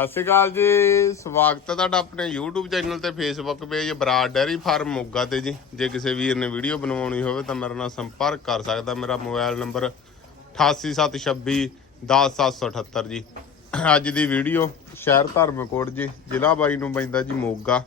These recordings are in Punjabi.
ਸਤਿ ਸ਼੍ਰੀ ਅਕਾਲ ਜੀ। ਸਵਾਗਤ ਹੈ ਤੁਹਾਡਾ ਆਪਣੇ YouTube ਚੈਨਲ ਤੇ Facebook page Brar dairy farm Moga ਤੇ ਜੀ। ਜੇ ਕਿਸੇ ਵੀਰ ਨੇ ਵੀਡੀਓ ਬਣਵਾਉਣੀ ਹੋਵੇ ਤਾਂ ਮੇਰੇ ਨਾਲ ਸੰਪਰਕ ਕਰ ਸਕਦਾ। ਮੇਰਾ ਮੋਬਾਈਲ ਨੰਬਰ 8876 10778 ਜੀ। ਅੱਜ ਦੀ ਵੀਡੀਓ ਸ਼ਹਿਰ ਧਰਮਕੋਟ ਜੀ, ਜ਼ਿਲ੍ਹਾ ਬਾਈ ਨੂੰ ਪੈਂਦਾ ਜੀ ਮੋਗਾ।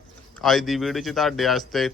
ਅੱਜ ਦੀ ਵੀਡੀਓ 'ਚ ਤੁਹਾਡੇ ਵਾਸਤੇ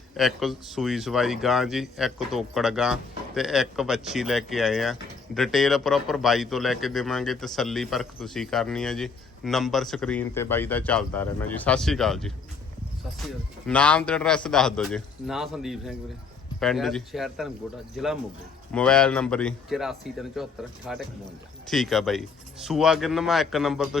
ਇੱਕ ਸੂਈ ਸਵਾਈ ਗਾਂ ਜੀ, ਇੱਕ ਤੋਕੜ ਗਾਂ ਤੇ ਇੱਕ ਬੱਚੀ ਲੈ ਕੇ ਆਏ ਆ। ਡਿਟੇਲ ਪ੍ਰੋਪਰ ਬਾਈ ਤੋਂ ਲੈ ਕੇ ਦੇਵਾਂਗੇ ਤਸੱਲੀ ਪਰਖ ਤੁਸੀਂ ਕਰਨੀ ਹੈ ਜੀ। ਨੰਬਰ ਸਕਰੀਨ ਤੇ ਬਾਈ ਦਾ ਚੱਲਦਾ ਰਹਿਣਾ ਜੀ। ਸਤਿ ਸ਼੍ਰੀ ਅਕਾਲ ਜੀ। ਸਤਿ ਸ਼੍ਰੀ ਅਕਾਲ ਨਾਮ ਤੇ ਐਡਰੈਸ ਦੱਸ ਦਿਓ ਜੀ। ਨਾਂ ਸੰਦੀਪ ਸਿੰਘ ਵੀਰੇ। ਪਿੰਡ ਜੀ। ਸ਼ਹਿਰ- ਧਰਮਕੋਟ ਜ਼ਿਲ੍ਹਾ ਮੋਗੇ। ਮੋਬਾਈਲ ਨੰਬਰ ਜੀ। 8474 6851 ਠੀਕ ਆ ਬਾਈ। ਸੂਆ ਕਿੰਨਵਾ ਇੱਕ ਨੰਬਰ ਤੋਂ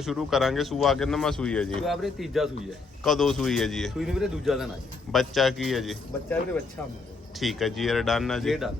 ਸ਼ੁਰੂ ਕਰਾਂਗੇ। ਸੂਆ ਕਿੰਨਵਾ ਸੂਈ ਹੈ ਜੀ। ਤੂੰ ਵੀਰੇ ਤੀਜਾ ਸੂਈ ਹੈ ਕਦੋਂ ਸੂਈ ਹੈ ਜੀ ਇਹ? ਸੂਈ ਨੂੰ ਵੀਰੇ ਦੂਜਾ ਦਿਨ ਆ ਜੀ। ਬੱਚਾ ਕੀ ਹੈ ਜੀ? ਬੱਚਾ ਵੀਰੇ ਬੱਚਾ ਠੀਕ ਹੈ ਜੀ ਰਡਨ ਹੈ ਜੀ। ਡੇਢ ਆ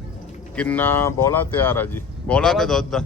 ਕਿੰਨਾ ਬੋਲਾ ਤਿਆਰ ਆ ਜੀ? ਬੋਲਾ ਕੇ ਦੁੱਧ ਦਾ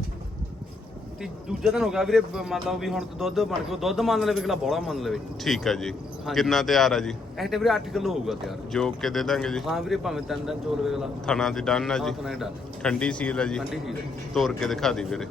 ਤੇ ਦੂਜਾ ਦਿਨ ਹੋ ਗਿਆ ਵੀਰੇ ਬ- ਮੰਨ ਲਓ ਵੀ ਹੁਣ ਦੁੱਧ ਬਣ ਗਿਆ ਦੁੱਧ ਮੰਨ ਲਵੇ ਕਿਲਾ ਬੋਲਾ ਮੰਨ ਲਵੇ। ਠੀਕ ਹੈ ਜੀ। ਕਿੰਨਾ ਤਿਆਰ ਆ ਜੀ? ਐਟੇ ਵੀਰੇ 8 ਕਿਲੋ ਹੋਊਗਾ ਤਿਆਰ। ਜੋਕ ਕੇ ਦੇ ਦਾਂਗੇ ਜੀ। ਹਾਂ ਵੀਰੇ ਭਾਵੇਂ ਤਿੰਨ ਦਿਨ ਚੋਲ ਵੇਗਲਾ ਥਣਾ ਦੀ ਡਨ ਆ ਹਾਂ ਜੀ ਕੈਨੇਡਾ ਠੰਡੀ ਸੀਲ ਆ ਜੀ। ਠੰਡੀ ਹੀ ਤੋੜ ਕੇ ਦਿਖਾ ਦੀ ਵੀਰੇ।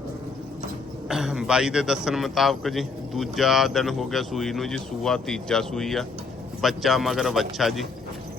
ਬਾਈ ਦੇ ਦੱਸਣ ਮੁਤਾਬਕ ਜੀ ਦੂਜਾ ਦਿਨ ਹੋ ਗਿਆ ਸੂਈ ਨੂੰ ਜੀ ਸੂਆ ਤੀਜਾ ਸੂਈ ਆ। ਬੱਚਾ ਮਗਰ ਬੱਚਾ ਜੀ।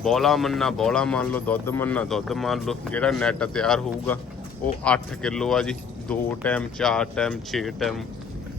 ਬੋਲਾ ਮੰਨਾ ਬੋਲਾ ਮੰਨ ਲਓ ਦੁੱਧ ਮੰਨਾ ਦੁੱਧ ਮੰਨ ਲਓ ਜਿਹੜਾ ਨੈਟ ਤਿਆਰ ਹੋਊਗਾ ਉਹ 8 ਕਿਲੋ ਆ ਜੀ। ਦੋ ਟਾਈਮ ਚਾਰ ਟਾਈਮ 6 ਟਾਈਮ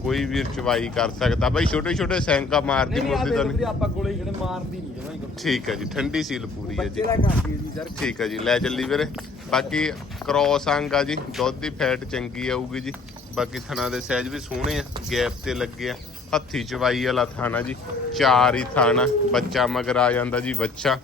ਕੋਈ ਵੀਰ ਚਵਾਈ ਕਰ ਸਕਦਾ। ਬਾਈ ਛੋਟੇ ਛੋਟੇ ਸੈਂਕਾ ਮਾਰਦੀ ਮੁਰਦੀ ਤਾਂ ਵੀਰੇ ਨਹੀਂ ਆਪਾਂ ਕੋਲੇ ਜਿਹੜੇ ਮਾਰਦੀ ਨਹੀਂ ਜਮਾਈ ਠੀਕ ਹੈ ਜੀ ਠੰਡੀ ਸੀਲ ਪੂਰੀ ਹੈ ਜੀ। ਬੱਚੇ ਦਾ ਕਰਦੀ ਜੀ ਸਰ। ਠੀਕ ਹੈ ਜੀ ਲੈ ਚੱਲੀ ਵੀਰੇ। ਬਾਕੀ ਕ੍ਰੋਸ ਅੰਗ ਆ ਜੀ ਦੁੱਧ ਦੀ ਫੈਟ ਚੰਗੀ ਆਊਗੀ ਜੀ। ਬਾਕੀ ਥਣਾ ਦੇ ਸਾਈਜ਼ ਵੀ ਸੋਹਣੇ ਆ ਗੈਪ ਤੇ ਲੱਗੇ ਆ। ਹੱਥੀ ਚਵਾਈ ਵਾਲਾ ਥਾਣਾ ਜੀ ਚਾਰ ਹੀ ਥਾਣਾ। ਬੱਚਾ ਮਗਰ ਆ ਜਾਂਦਾ ਜੀ ਬੱਚਾ।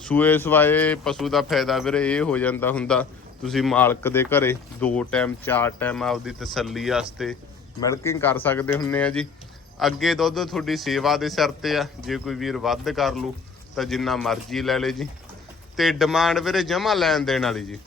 ਸੂਏ ਸਵਾਏ ਪਸ਼ੂ ਦਾ ਫਾਇਦਾ ਵੀਰੇ ਇਹ ਹੋ ਜਾਂਦਾ ਹੁੰਦਾ। ਤੁਸੀਂ ਮਾਲਕ ਦੇ ਘਰੇ ਦੋ ਟਾਈਮ ਚਾਰ ਟਾਈਮ ਆਪਦੀ ਤਸੱਲੀ ਵਾਸਤੇ ਮਿਲਕਿੰਗ ਕਰ ਸਕਦੇ ਹੁੰਨੇ ਆ ਜੀ। ਅੱਗੇ ਦੁੱਧ ਤੁਹਾਡੀ ਸੇਵਾ ਦੇ ਸਿਰ ਤੇ ਆ। ਜੇ ਕੋਈ ਵੀਰ ਵੱਧ ਕਰ ਲੂ ਤਾਂ ਜਿੰਨਾ ਮਰਜ਼ੀ ਲੈ ਲੇ ਜੀ। ਤੇ ਡਿਮਾਂਡ ਵੀਰੇ ਜਮਾ ਲੈਣ ਦੇਣ ਵਾਲੀ ਜੀ।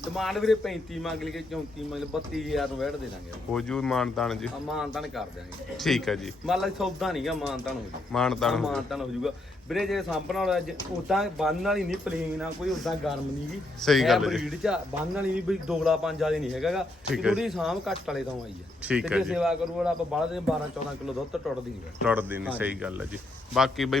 ਡਿਮਾਂਡ ਵੀਰੇ 35 ਮੰਗ ਲਈ 34 ਮੰਗ ਲਈ 32000 ਨੂੰ ਦੇ ਦਾਂਗੇ ਹੋ ਜੂ ਮਾਨਤਾਨ ਜੀ। ਮਾਨਤਾਨ ਕਰ ਦਿਆਂਗੇ। ਠੀਕ ਹੈ ਜੀ। ਮੰਨ ਲਾ ਸੌਦਾ ਨਹੀਂਗਾ ਮਾਨਤਾਨ ਹੋ ਜੂ। ਮਾਨਤਾਨ ਹੋ ਜੂਗਾ। ਵੀਰੇ ਜੇ ਸਾਂਭਣ ਵਾਲਾ ਉਦਾਂ ਬੰਨ ਵਾਲੀ ਨਹੀਂ ਪਲੇਨ ਆ ਕੋਈ ਉਦਾਂ ਗਰਮ ਨਹੀਂ ਗੀ। ਸਹੀ ਗੱਲ ਹੈ। ਬਰੀਡ ਚ ਬੰਨ ਵਾਲੀ ਵੀ ਦੋਗਲਾ ਪੰਜ ਵਾਲੀ ਨਹੀਂ ਹੈਗਾਗਾ ਹੈ। ਥੋੜੀ ਸਾਂਭ ਘੱਟ ਵਾਲੇ ਤੋਂ ਆਈ ਆ। ਠੀਕ ਹੈ ਜੇ। ਸੇਵਾ ਕਰੂ ਵਾਲਾ ਆਪਾਂ ਬਾਹਲਾ ਦੇ 12 14 ਕਿਲੋ ਦੁੱਧ ਟੁੱਟਦੀ ਨਹੀਂ ਟੁੱਟਦੀ ਨਹੀਂ ਸਹੀ ਗੱਲ ਹੈ ਜੀ। ਬਾਕੀ ਬਈ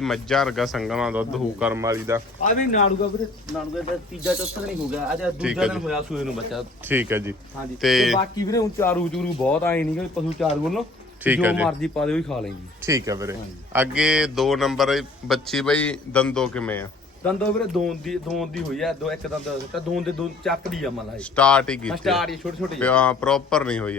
ਮੱਝਾਂ ਵਰਗਾ ਸੰਗਣਾ ਦੁੱਧ ਹੋਊ ਕਰਮ ਵਾਲੀ ਦਾ। ਆ ਵੀ ਨਾੜੂਗਾ ਵੀਰੇ ਨਾੜੂਗਾ ਦਾ ਤੀਜਾ ਚੌਥਾ ਨਹੀਂ ਹੋ ਗਿਆ ਅੱਜ ਦੂਜਾ ਹੈ ਦਿਨ। ਹੋਇਆ ਸੂਏ ਨੂੰ ਬੱਚਾ। ਠੀਕ ਹੈ ਜੀ। ਤੇ- ਬਾਕੀ ਵੀਰੇ ਹੁਣ ਚਾਰੂ ਚੂਰੂ ਬਹੁਤ ਆਏ ਨਹੀਂ ਪਸ਼ੂ ਚਾਰੂ ਵੱਲੋਂ। ਠੀਕ ਹੈ ਜੋ ਜੀ। ਮਰਜ਼ੀ ਪਾ ਦੇ ਉਹ ਹੀ ਖਾ ਲੈਂਦੀ ਠੀਕ ਹੈ ਵੀਰੇ। ਅੱਗੇ 2 ਨੰਬਰ ਬੱਚੀ ਬਈ ਦੰਦੋ ਕਿਵੇਂ ਆ? ਦੰਦੋ ਵੀਰੇ ਦੋਨ ਦੀ ਦੋਨ ਦੀ ਹੋਈ ਆ ਦੋ ਇੱਕ ਦੰਦ ਤਾਂ ਦੋਨ ਦੇ ਦੋ ਚੱਕਦੀ ਆ ਮਲਾ ਇਹ। ਸਟਾਰਟ ਹੀ ਕੀਤੀ ਸਟਾਰ ਹੀ ਛੋਟੇ ਛੋਟੇ ਆ ਪ੍ਰੋਪਰ ਨਹੀਂ ਹੋਈ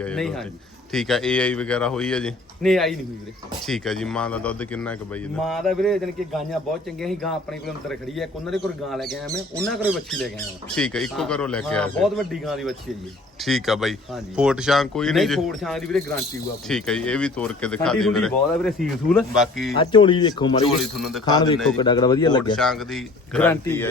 ਆ ਨਹੀਂ, ਇਹ ਹਾਂਜੀ। ਠੀਕ ਹੈ ਏਆਈ ਵਗੈਰਾ ਹੋਈ ਆ ਜੀ? ਨਹੀਂ ਆਈ ਨਹੀਂ ਹੋਈ ਵੀਰੇ। ਠੀਕ ਹੈ ਜੀ ਮਾਂ ਦਾ ਦੁੱਧ ਕਿੰਨਾ ਕੁ ਬਈ ਇਹਦਾ? ਮਾਂ ਦਾ ਵੀਰੇ ਜਨ ਕਿ ਗਾਈਆਂ ਬਹੁਤ ਚੰਗੀਆਂ ਸੀ ਗਾਂ ਆਪਣੇ ਕੋਲ ਅੰਦਰ ਖੜੀ ਹੈ ਉਹਨਾਂ ਦੇ ਕੋਲ ਗਾਂ ਲੈ ਕੇ ਆਇਆ ਮੈਂ ਉਹਨਾਂ ਕੋਲੇ ਬੱਚੀ ਲੈ ਕੇ ਆਇਆ। ਠੀਕ ਹੈ ਇੱਕੋ ਘਰੋਂ ਲੈ ਕੇ ਹਾਂ ਆਇਆ ਸੀ। ਬਹੁਤ ਵੱਡੀ ਗਾਂ ਦੀ ਬੱਚੀ ਹੈ ਜੀ। ਠੀਕ ਆ ਬਾਈ ਹਾਂਜੀ। ਫੋਟ ਸ਼ਾਂ ਕੋਈ ਨਹੀਂ ਨਹੀਂ ਜੀ? ਫੋੜ ਛਾਂ ਦੀ ਵੀਰੇ ਗਾਰੰਟੀ ਹੋਊ ਆਪਣੀ। ਠੀਕ ਹੈ ਜੀ ਇਹ ਵੀ ਤੋੜ ਕੇ ਦਿਖਾ ਸਾਡੀ ਦੇ ਵੀਰੇ। ਬਹੁਤ ਆ ਵੀਰੇ ਸੀਲ ਸੂਲ। ਬਾਕੀ ਆ ਝੋਲੀ ਦੇਖੋ ਮਾੜੀ ਝੋਲੀ ਤੁਹਾਨੂੰ ਦਿਖਾ ਦਿੰਦੇ ਵੇਖੋ ਕਿੱਡਾ ਕਿੱਡਾ ਵਧੀਆ ਫੋਟ ਲੱਗਿਆ। ਸ਼ਾਂਗ ਦੀ ਗਾਰੰਟੀ ਹੈ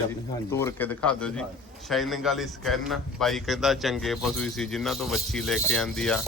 ਜੀ। ਹਾਂਜੀ। ਤੋੜ ਕੇ ਦਿਖਾ ਦਿਓ ਜੀ। ਸ਼ਾਈਨਿੰਗ ਵਾਲੀ ਸਕੈਨ ਬਾਈ ਕਹਿੰਦਾ ਚੰਗੇ ਪਸ਼ੂ ਹੀ ਸੀ ਜਿਨ੍ਹਾਂ ਤੋਂ ਬੱਚੀ ਲੈ ਕੇ ਆਂਦੀ ਆ।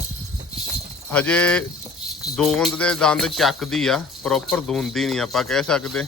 ਹਜੇ ਦੋਂਦ ਦੇ ਦੰਦ ਚੱਕਦੀ ਆ ਪ੍ਰੋਪਰ ਦੋਂਦੀ ਨਹੀਂ ਆਪਾਂ ਕਹਿ ਸਕਦੇ।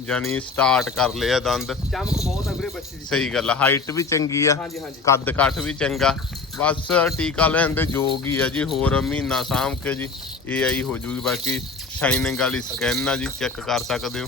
ਜਾਨੀ ਸਟਾਰਟ ਕਰ ਲਿਆ ਦੰਦ। ਚਮਕ ਬਹੁਤ ਆ ਵੀਰੇ ਬੱਚੀ ਦੀ। ਸਹੀ ਗੱਲ ਆ ਹਾਈਟ ਵੀ ਚੰਗੀ ਆ ਹਾਂਜੀ ਹਾਂਜੀ। ਕੱਦ ਕੱਠ ਵੀ ਚੰਗਾ। ਬਸ ਟੀਕਾ ਲੈਣ ਦੇ ਯੋਗ ਹੀ ਆ ਜੀ ਹੋਰ ਮਹੀਨਾ ਸਾਂਭ ਕੇ ਜੀ ਏਆਈ ਹੋ ਜੂਗੀ ਬਾਕੀ ਸ਼ਾਈਨਿੰਗ ਵਾਲੀ ਸਕੈਨ ਆ ਜੀ ਚੈੱਕ ਕਰ ਸਕਦੇ ਹੋ।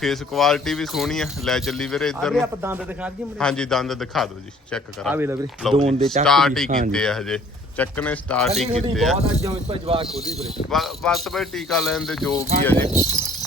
ਫੇਸ ਕੁਆਲਿਟੀ ਵੀ ਸੋਹਣੀ ਆ ਲੈ ਚੱਲੀ ਵੀਰੇ ਆ ਇੱਧਰ ਨੂੰ। ਆਪਾਂ ਦੰਦ ਦਿਖਾ ਦਈਏ ਹਾਂਜੀ ਦੰਦ ਦਿਖਾ ਦਿਓ ਜੀ ਚੈੱਕ ਆ ਕਰਾਂ ਵੇ ਲੈ ਵੀਰੇ ਦੋਨ ਦੇ ਚੱਕ ਸਟਾਰਟ ਹੀ ਕੀਤੇ ਆ ਹਜੇ। ਚੱਕ ਨੇ ਸਟਾਰਟ ਹੀ ਥੋੜੀ ਕੀਤੇ ਆ। ਬਹੁਤ ਆ ਜਿਵੇਂ ਭਾਈ ਜਵਾਕ ਖੋਦੀ ਵੀਰੇ ਬ- ਬਸ ਬਈ ਟੀਕਾ ਲੈਣ ਦੇ ਯੋਗ ਹੀ ਆ ਜੀ।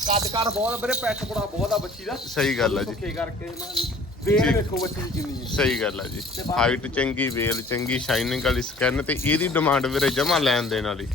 ਕੱਦ ਕਾਰ ਬਹੁਤ ਆ ਵੀਰੇ ਪੈਟ ਪੜਾ ਬਹੁਤ ਆ ਬੱਚੀ ਦਾ। ਸਹੀ ਗੱਲ ਆ ਜੀ। ਧੋਖੇ ਕਰਕੇ ਮੈਂ ਵੇਲ ਵੇਖੋ ਬੱਚੀ ਦੀ ਕਿੰਨੀ ਹੈ ਸਹੀ ਗੱਲ ਆ ਜੀ। ਹਾਈਟ ਚੰਗੀ ਵੇਲ ਚੰਗੀ ਸ਼ਾਈਨਿੰਗ ਵਾਲੀ ਸਕੈਨ ਤੇ ਇਹਦੀ ਡਿਮਾਂਡ ਵੀਰੇ ਜਮਾ ਲੈਣ ਦੇਣ ਵਾਲੀ।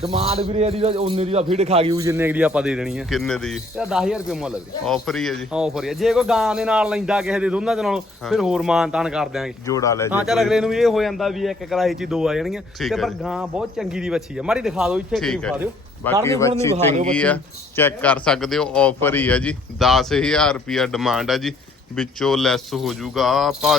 ਡਿਮਾਂਡ ਵੀਰੇ ਇਹਦੀ ਤਾਂ ਉਹਨੇ ਦੀ ਫੀਡ ਖਾ ਗਈ ਉਹ ਜਿੰਨੇ ਦੀ ਆਪਾਂ ਦੇ ਦੇਣੀ ਆ। ਕਿੰਨੇ ਦੀ? ਇਹਦਾ 10000 ਰੁਪਏ ਮੁੱਲ ਵੀਰੇ। ਆਫਰ ਹੀ ਹੈ ਜੀ। ਆਫਰ ਹੈ ਜੇ ਕੋਈ ਗਾਂ ਦੇ ਨਾਲ ਲੈਂਦਾ ਕਿਸੇ ਦੇ ਦੋਨਾਂ ਦੇ ਨਾਲੋਂ ਫਿਰ ਹੋਰ ਮਾਨ ਤਾਨ ਕਰ ਦਿਆਂਗੇ। ਜੋੜਾ ਲੈ ਹਾਂ ਜੀ ਚੱਲ ਅਗਲੇ ਨੂੰ ਵੀ ਇਹ ਹੋ ਜਾਂਦਾ ਵੀ ਇੱਕ ਕਰਾਹੀ ਚ ਹੀ ਦੋ ਆ ਜਾਣਗੀਆਂ। ਤੇ ਹੈ ਪਰ। ਗਾਂ ਬਹੁਤ ਚੰਗੀ ਦੀ ਬੱਚੀ ਆ। ਮਾੜੀ ਦਿਖਾ ਦਿਓ ਇੱਥੇ ਠੀਕ ਦਿਖਾ ਹੈ ਦਿਓ। ਬਾਕੀ ਬੱਚੀ ਚੰਗੀ ਆ। ਚੈੱਕ ਕਰ ਸਕਦੇ ਹੋ ਆਫਰ ਹੀ ਆ ਜੀ। 10000 ਰੁਪਿਆ ਡਿਮਾਂਡ ਆ ਜੀ। ਵਿੱਚੋਂ ਲੈਸ ਹੋ ਜਾਊਗਾ। ਆ ਆ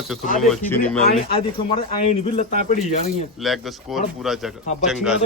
ਤੁਹਾਨੂੰ ਬੱਚੀ ਨਹੀਂ ਮਿਲਣੀ। ਆ ਦੇਖੋ ਮਾੜਾ ਐ ਨਹੀਂ ਵੀ ਲੱਤਾਂ ਭਿੜੀ ਜਾਣਗੀਆਂ। ਲੈਗ ਸਕੋਰ ਪੂਰਾ ਚੰਗ-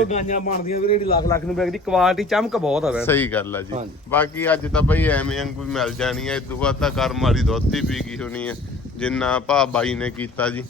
ਜੀ। ਗਾਂਆਂ ਬਣਦੀਆਂ ਵੀਰੇ ਜਿਹੜੀ ਲੱਖ ਲੱਖ ਨੂੰ ਵਿਕਦੀ ਕੁਆਲਿਟੀ ਚਮਕ ਬਹੁਤ ਆ ਵੈਸੇ। ਸਹੀ ਗੱਲ ਆ ਜੀ। ਬਾਕੀ ਅੱਜ ਤਾਂ ਬਈ ਐਵੇਂ ਅੰਗੂ ਮਿਲ ਜਾਣੀ ਐ ਇਦੋਂ ਬਾਅਦ ਤਾਂ ਕਰਮ ਵਾਲੀ ਦੁੱਧ ਹੀ ਪੀ ਗਈ ਹੋਣੀ ਐ ਜਿੰਨਾ ਭਾ ਬਾਈ ਨੇ ਕੀਤਾ ਜੀ।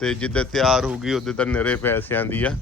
ਤੇ ਜਿੱਦੇ ਤਿਆਰ ਹੋ ਗਈ ਉਹਦੇ ਤਾਂ ਨਿਰੇ ਪੈਸਿਆਂ ਦੀ ਆ।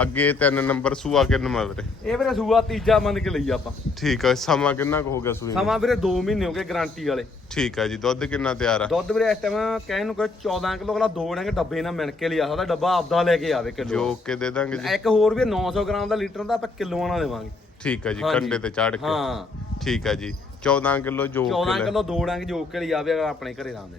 ਅੱਗੇ ਤਿੰਨ ਨੰਬਰ ਸੂਆ ਕਿੰਨਾ ਵੀਰੇ? ਇਹ ਵੀਰੇ ਸੂਆ ਤੀਜਾ ਮੰਨ ਕੇ ਲਈ ਆਪਾਂ। ਠੀਕ ਹੈ ਸਮਾਂ ਕਿੰਨਾ ਕੁ ਹੋ ਗਿਆ ਨੂੰ? ਸਮਾਂ ਵੀਰੇ 2 ਮਹੀਨੇ ਹੋ ਗਏ ਗਾਰੰਟੀ ਵਾਲੇ। ਠੀਕ ਹੈ ਜੀ ਦੁੱਧ ਕਿੰਨਾ ਤਿਆਰ ਆ? ਦੁੱਧ ਵੀਰੇ ਇਸ ਟਾਈਮ ਕਹਿਣ ਨੂੰ ਕੋਈ 14 ਕਿਲੋ ਅਗਲਾ ਦੋ ਡੰਗ ਡੱਬੇ ਨਾਲ ਮਿਣ ਕੇ ਲਿਆ ਸਕਦਾ ਡੱਬਾ ਆਪਦਾ ਲੈ ਕੇ ਆਵੇ ਕਿਲੋ। ਜੋ ਕੇ ਦੇ ਦਾਂਗੇ ਜੀ। ਇੱਕ ਹੋਰ ਵੀ 900 ਗ੍ਰਾਮ ਦਾ ਲੀਟਰ ਦਾ ਆਪਾਂ ਕਿਲੋਆਂ ਨਾਲ ਦੇਵਾਂਗੇ। ਠੀਕ ਹੈ ਜੀ ਹਾਂਜੀ। ਕੰਡੇ ਤੇ ਚੜ ਕੇ। ਹਾਂ। ਠੀਕ ਹੈ ਜੀ 14 ਕਿਲੋ ਜੋ 14 ਕੇ ਲੈ। ਕਿਲੋ ਦੋ ਡੰਗ ਜੋ ਕੇ ਲਈ ਆਵੇ ਆਪਣੇ ਘਰੇ ਰਾਂਦੇ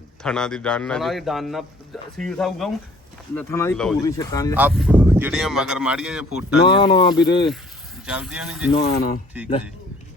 ਨੇ ਥਣਾ ਦੀ ਡਨ ਆ ਥਣਾ ਜੀ ਦੀ ਡੰਨ ਸੀਲ ਥਾਊਗਾ ਥਣਾ ਦੀ ਪੂਰੀ ਛੱਕਾਂ ਦੀ। ਆਪ ਜਿਹੜੀਆਂ ਮਗਰ ਮਾੜੀਆਂ ਜਾਂ ਫੂਟਾਂ ਨਾ ਨਾ ਵੀਰੇ। ਚੱਲਦੀਆਂ ਨਹੀਂ ਜੀ? ਨਾ ਨਾ। ਠੀਕ ਹੈ ਜੀ।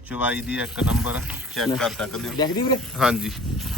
ਚਵਾਈ ਦੀ ਇੱਕ ਨੰਬਰ ਚੈੱਕ ਕਰ ਸਕਦੇ ਹੋ। ਦੇਖਦੀ ਵੀਰੇ? ਹਾਂਜੀ।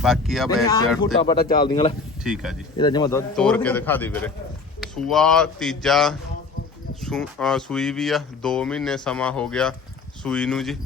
ਬਾਕੀ ਆ ਬੈਕ ਸਾਈਡ ਫੋਟਾ ਬਟਾ ਚੱਲਦੀਆਂ ਵਾਲਾ ਠੀਕ ਹੈ ਜੀ। ਇਹਦਾ ਜਮਾ ਦੁੱਧ ਤੋੜ ਕੇ ਦਿਖਾ ਦੇ ਵੀਰੇ। ਸੂਆ ਤੀਜਾ ਸੂਈ ਵੀ ਆ। 2 ਮਹੀਨੇ ਸਮਾਂ ਹੋ ਗਿਆ ਸੂਈ ਨੂੰ ਜੀ।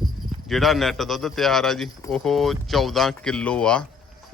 ਜਿਹੜਾ ਨੈਟ ਦੁੱਧ ਤਿਆਰ ਆ ਜੀ ਉਹ 14 ਕਿਲੋ ਆ।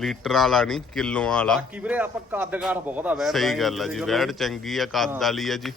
ਲੀਟਰ ਵਾਲਾ ਨਹੀਂ ਕਿਲੋ ਵਾਲਾ। ਬਾਕੀ ਵੀਰੇ ਆਪਾਂ ਕੱਦਗਾਰ ਬਹੁਤ ਆ ਵੈੜ ਸਹੀ ਗੱਲ ਆ ਜੀ ਵੈੜ ਚੰਗੀ ਆ ਕੱਦ ਵਾਲੀ ਆ ਜੀ।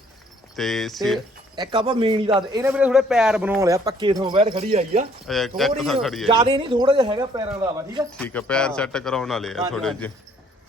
ਤੇ ਤੇ ਇੱਕ ਆਪਾਂ ਮੇਨ ਹੀ ਦੱਸ ਇਹਨੇ ਵੀਰੇ ਥੋੜੇ ਪੈਰ ਬਣਾਉਣ ਲਿਆ ਪੱਕੇ ਥਾਂ ਵੈੜ ਖੜੀ ਆਈ ਆ। ਇੱਕ ਥਾਂ ਖੜੀ ਆ। ਜੀ। ਜਿਆਦੇ ਨਹੀਂ ਥੋੜਾ ਜਿਹਾ ਹੈਗਾ ਪੈਰਾਂ ਦਾ ਵਾ ਠੀਕ ਆ? ਠੀਕ ਆ ਪੈਰ ਸੈੱਟ ਕਰਾਉਣ ਵਾਲੇ ਆ ਥੋੜੇ ਜਿਹੇ।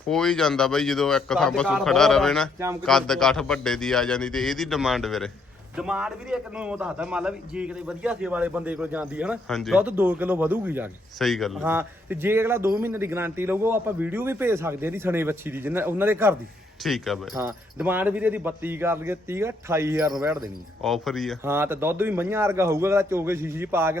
ਹੋ ਹੀ ਜਾਂਦਾ ਬਾਈ ਜਦੋਂ ਇੱਕ ਥਾਂ ਪਸ਼ੂ ਖੜਾ ਰਵੇ ਨਾ ਚਮਕ ਕੱਦ ਕਾਠ ਵੱਡੇ ਦੀ ਆ ਜਾਂਦੀ ਤੇ ਇਹਦੀ ਡਿਮਾਂਡ ਵੀਰੇ। ਡਿਮਾਂਡ ਵੀਰੇ ਇੱਕ ਨੂੰ ਦੱਸਦਾ ਮੰਨ ਲਾ ਵੀ ਜੇ ਕਿਤੇ ਵਧੀਆ ਸੇਵਾ ਵਾਲੇ ਬੰਦੇ ਕੋਲ ਜਾਂਦੀ ਹੈ ਨਾ ਹਾਂਜੀ। ਦੁੱਧ 2 ਕਿਲੋ ਵਧੂਗੀ ਜਾ ਕੇ। ਸਹੀ ਗੱਲ ਆ। ਹਾਂ ਤੇ ਜੇ ਅਗਲਾ 2 ਮਹੀਨੇ ਦੀ ਗਾਰੰਟੀ ਲਊਗਾ ਉਹ ਆਪਾਂ ਵੀਡੀਓ ਵੀ ਭੇਜ ਸਕਦੇ ਆ ਦੀ ਸਣੇ ਬੱਚੀ ਦੀ ਜਿੰਨਾ ਉਹਨਾਂ ਦੇ ਘਰ ਦੀ। ਠੀਕ ਆ ਬਾਈ। ਹਾਂ ਡਿਮਾਂਡ ਵੀਰੇ ਦੀ 32 ਕਰ ਲਈਏ 30 28000 ਰੁਪਏ ਦੇਣੀ ਆ। ਆਫਰ ਹੀ ਆ। ਹਾਂ ਤੇ ਦੁੱਧ ਵੀ ਮਈਆਂ ਵਰਗਾ ਹੋਊਗਾ ਅਗਲਾ ਚੋਗੇ ਸ਼ੀਸ਼ੀ 'ਚ ਪਾ ਕੇ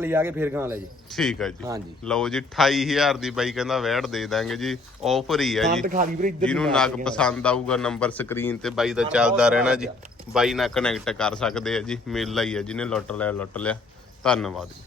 ਲਿਜਾ ਕੇ ਫੇਰ ਗਾਂ ਲੈ ਜੇ। ਠੀਕ ਆ ਜੀ। ਹਾਂਜੀ। ਲਓ ਜੀ 28000 ਦੀ ਬਾਈ ਕਹਿੰਦਾ ਵੈੜ ਦੇ ਦਾਂਗੇ ਜੀ। ਆਫਰ ਹੀ ਆ ਹਾਂ ਜੀ। ਵੀਰੇ ਇੱਧਰ ਜਿਹਨੂੰ ਨਗ ਪਸੰਦ ਆਊਗਾ ਨੰਬਰ ਸਕਰੀਨ ਤੇ ਬਾਈ ਦਾ ਚੱਲਦਾ ਰਹਿਣਾ ਜੀ। ਬਾਈ ਨਾਲ ਕਨੈਕਟ ਕਰ ਸਕਦੇ ਆ ਜੀ, ਮੇਲਾ ਹੀ ਆ, ਜਿਹਨੇ ਲੁੱਟ ਲਿਆ ਲੁੱਟ ਲਿਆ। ਧੰਨਵਾਦ ਜੀ।